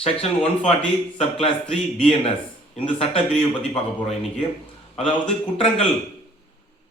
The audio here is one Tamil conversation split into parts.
Section one forty sub clause three BNS இந்த சட்ட பிரிவை பற்றி பார்க்க போகிறோம் இன்னைக்கு. அதாவது குற்றங்கள்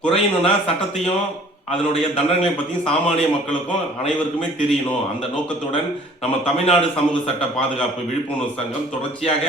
குறையணும்னா சட்டத்தையும் அதனுடைய தண்டனைகளை பற்றியும் சாமானிய மக்களுக்கும் அனைவருக்குமே தெரியணும். அந்த நோக்கத்துடன் நம்ம தமிழ்நாடு சமூக சட்ட பாதுகாப்பு விழிப்புணர்வு சங்கம் தொடர்ச்சியாக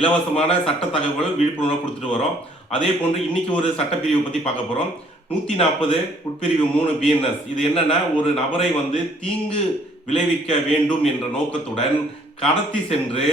இலவசமான சட்ட தகவல் விழிப்புணர்வு கொடுத்துட்டு வரோம். அதே போன்று இன்னைக்கு ஒரு சட்டப்பிரிவை பற்றி பார்க்க போகிறோம் நூற்றி நாற்பது உட்பிரிவு மூணு பிஎன்எஸ் இது என்னென்னா ஒரு நபரை வந்து தீங்கு விளைவிக்க வேண்டும் என்ற நோக்கத்துடன் கடத்தி சென்று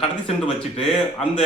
கடத்தி சென்று வச்சுட்டு அந்த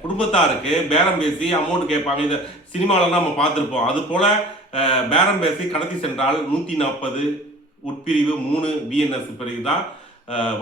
குடும்பத்தாருக்கு பேரம் பேசி அமௌண்ட் கேட்பாங்க. இதை சினிமாவில் நம்ம பார்த்துருப்போம். அது போல் பேரம் பேசி கடத்தி சென்றால் நூற்றி நாற்பது உட்பிரிவு மூணு பிஎன்எஸ் பிரிவு தான்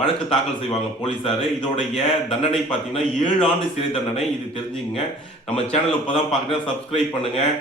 வழக்கு தாக்கல் செய்வாங்க போலீஸார். இதோடைய தண்டனை பார்த்தீங்கன்னா ஏழு ஆண்டு சிறை தண்டனை. இது தெரிஞ்சுங்க நம்ம சேனல் இப்போ தான் பார்க்குறேன் சப்ஸ்கிரைப் பண்ணுங்கள்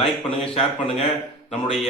லைக் பண்ணுங்கள் ஷேர் பண்ணுங்கள் நம்முடைய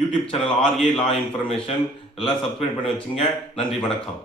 YouTube channel RA law information எல்லாம் சப்ஸ்கிரைப் பண்ணி வச்சுங்க. நன்றி வணக்கம்.